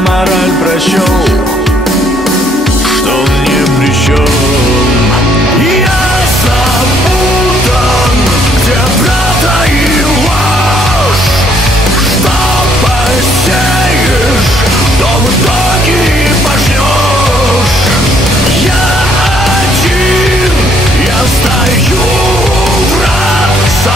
мораль прощел, Что мне прищем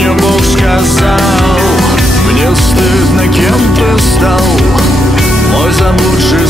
Мне Бог сказал. Мне стыдно, кем ты стал? Мой заблудший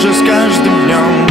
ближе с каждым днем.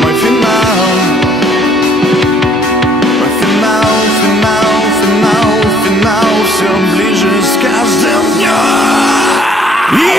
Мой финал. Мой финал, финал, финал, финал. Все ближе с каждым днем.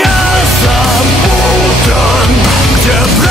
Я запутан, где